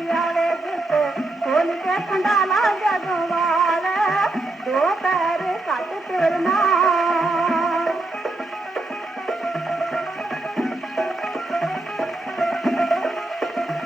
ਮੱਤਿਆ ਵੇ ਖੋਲ ਕੇ ਖੰਡਾਲਾ ਜਦੋਂ ਵਾਲ ਦੋ ਪੈਰ ਕੱਟ ਤੁਰਨਾ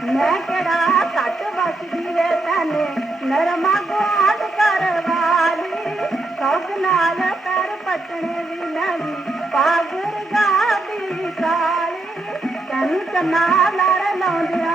ਮੈਂ ਕਿਹੜਾ ਘੱਟ ਵਸਦੀ ਵੇ ਤਨੇ? ਨਰਮਾ ਗੁਆਟ ਕਰਵਾਲੀ ਸੌਗ ਨਾਲ ਪੈਰ ਪਟਣੇ ਵੀ ਨਹੀਂ ਪਾਗਰ ਗਾਦੀ ਕਾਲੀ ਤੈਨੂੰ ਚੰਨਾ ਲੜ ਲਾਉਂਦਿਆ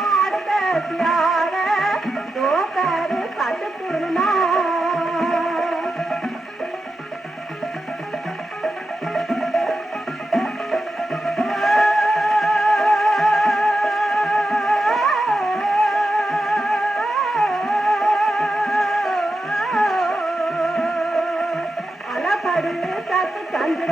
ਆਲਾ ਫੜੀ ਸੱਤ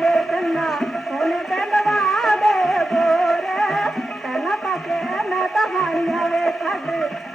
ਵੇ ਕੰਨਾ ਹੁਣ ਤੇ ਲਵਾ ਦੇ ਗੋਰ ਪਹਿਲਾਂ ਪਾਸੇ ਮੈਂ ਤਾਂ ਹਾਣੀਆਂ ਵੇ ਛੱਡ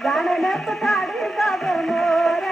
ਜਾਣ ਨੇ ਪਛਾੜੀ ਸਭ ਮੋਰ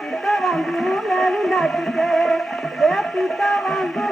ਪੀਤਾ ਵਾਂਗੂ ਮੈਂ ਵੀ ਨੱਚ ਕੇ ਵੇ ਪੀਤਾ ਵਾਂਗੂ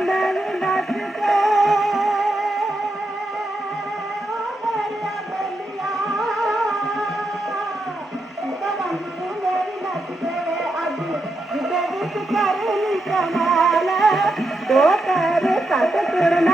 கோபாரு சட்டத்துடனா